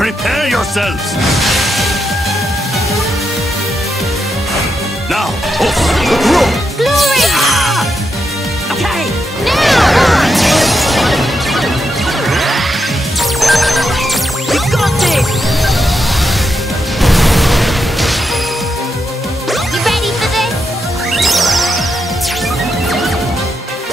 Prepare yourselves! Now! Oh.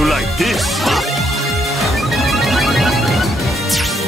you like this.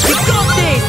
You got this!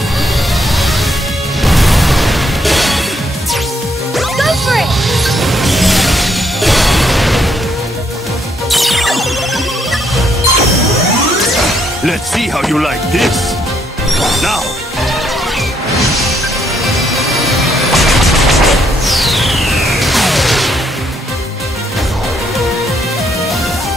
Go for it! Let's see how you like this. Now,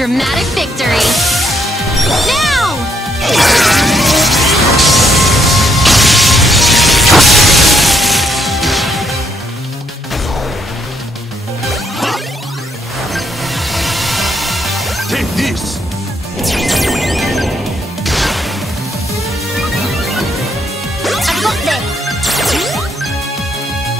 dramatic victory. Now!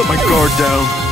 let my guard down.